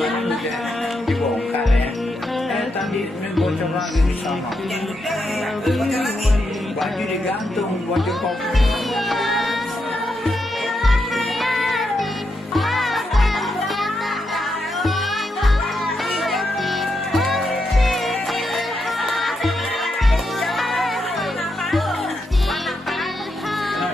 Kesinlikle you bonkare. Ertan bir